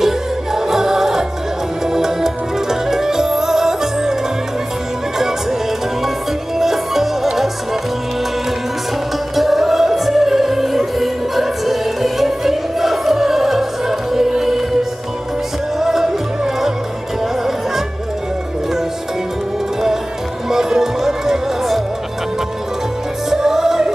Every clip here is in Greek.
me.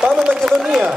Πάμε Μακεδονία.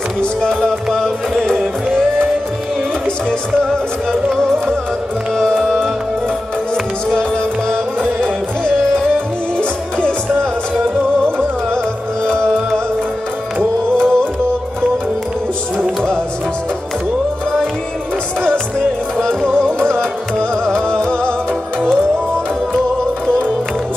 Στις καλαπανεμένεις και στα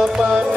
Papa.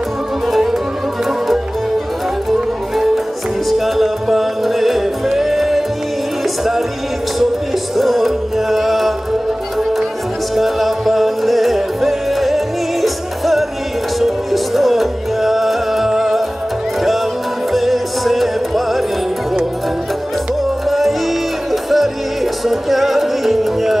πίσω κι άλλη μια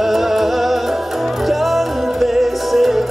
κι αν πέσε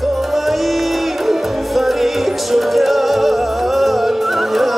το μαΐ θα ρίξω κι άλλη μια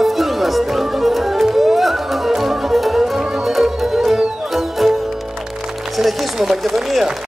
Αυτοί είμαστε! Συνεχίσουμε Μακεδονία!